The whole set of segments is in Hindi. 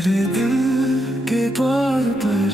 मेरे दिल के द्वार पर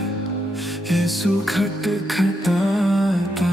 यीशु खट खटाता।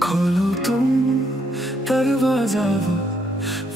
खोलो तुम दरवाज़ा, वो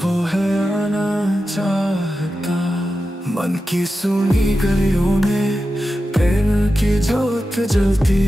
वो है आना चाहता। मन की सुनी गलियों में प्रेम की जोत जलती।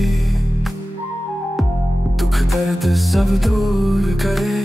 दुख दर्द सब दूर करे,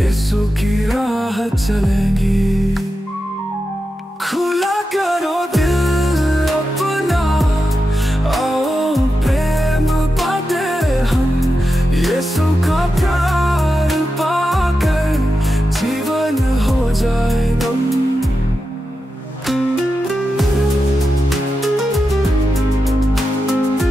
यीशु की राह चलेंगी।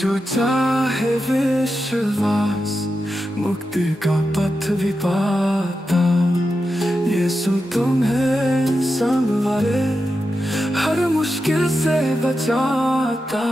जो चाहे विश्वास, मुक्ति का पथ भी पाता। यीशु तुम्हें संवारे, हर मुश्किल से बचाता।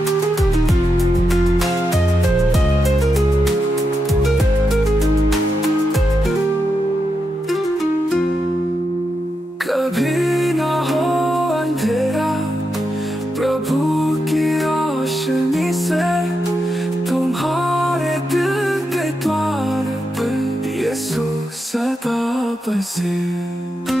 place here.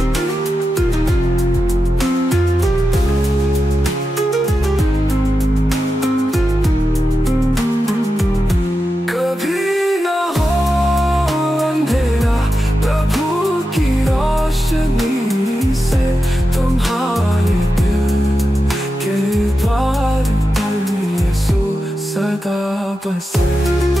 के द्वार पर यीशु सदा बसे